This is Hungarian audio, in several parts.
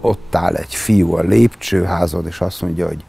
ott áll egy fiú a lépcsőházad, és azt mondja, hogy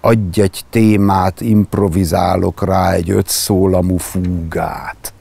adj egy témát, improvizálok rá egy ötszólamú fúgát.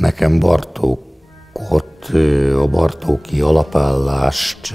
Nekem Bartókot, a Bartóki alapállást,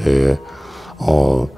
a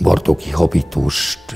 Bartóki habitust,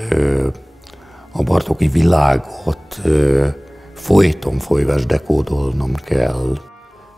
a Bartóki világot folyton folyves dekódolnom kell.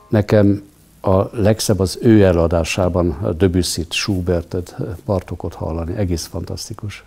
Nekem a legszebb az ő eladásában a Debussy-t, Schubertet, Bartokot hallani. Egész fantasztikus.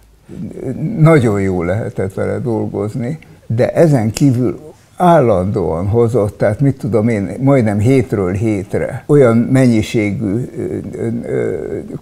Nagyon jó lehetett vele dolgozni, de ezen kívül állandóan hozott, tehát mit tudom én, majdnem hétről hétre olyan mennyiségű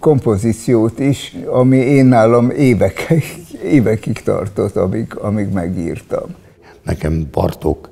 kompozíciót is, ami én nálam évekig, évekig tartott, amíg, amíg megírtam. Nekem Bartok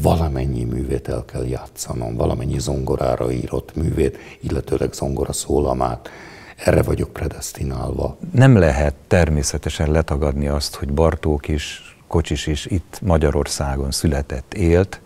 valamennyi művét el kell játszanom, valamennyi zongorára írott művét, illetőleg zongora szólamát. Erre vagyok predestinálva. Nem lehet természetesen letagadni azt, hogy Bartók is, Kocsis is itt Magyarországon született, élt,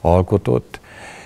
alkotott,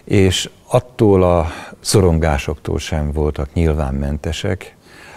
és attól a szorongásoktól sem voltak nyilván mentesek,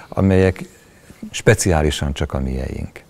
amelyek speciálisan csak a mieink.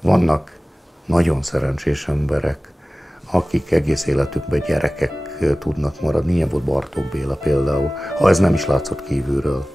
Vannak nagyon szerencsés emberek, akik egész életükben gyerekek tudnak maradni. Ilyen volt Bartók Béla például, ha ez nem is látszott kívülről.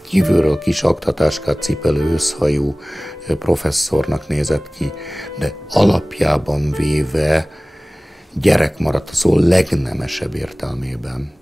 Kívülről kis aktatáskát cipelő összhajú professzornak nézett ki, de alapjában véve gyerek maradt a szó legnemesebb értelmében.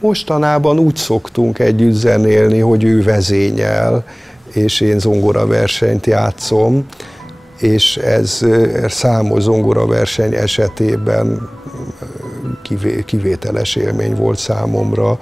Mostanában úgy szoktunk együtt zenélni, hogy ő vezényel, és én zongora versenyt játszom, és ez számos zongora verseny esetében kivételes élmény volt számomra,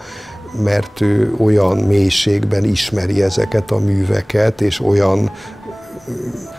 mert ő olyan mélységben ismeri ezeket a műveket, és olyan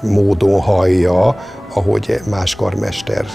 módon hallja, ahogy más karmester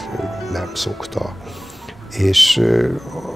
nem szokta. És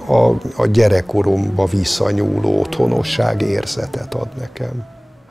a, a gyerekkoromba visszanyúló otthonosság érzetet ad nekem.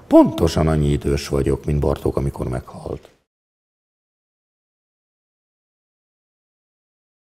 Pontosan annyi idős vagyok, mint Bartók, amikor meghalt.